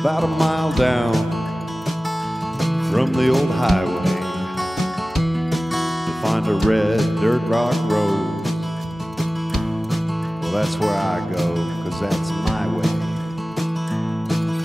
about a mile down from the old highway to find a red dirt rock road. Well, that's where I go, cause that's my way.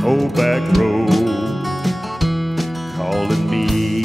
Old back road calling me.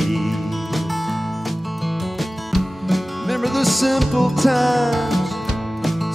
Remember the simple times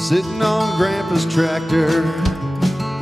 sitting on Grandpa's tractor,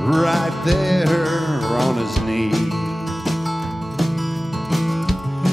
right there his knee.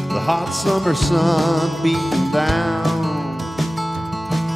The hot summer sun beating down,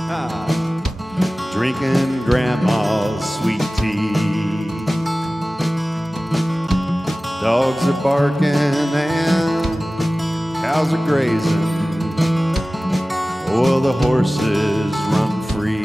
ah, drinking Grandma's sweet tea. Dogs are barking and cows are grazing. Well, the horses run free.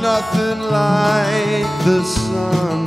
Nothing like the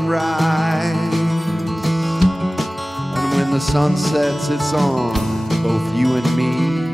sunrise. And when the sun sets, it's on both you and me.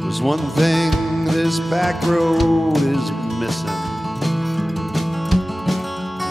There's one thing this back road is missing.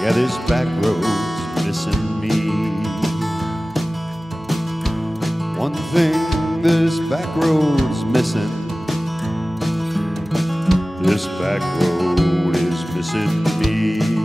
Yeah, this back road's missing me. One thing this back road's missing. This back road is missing me.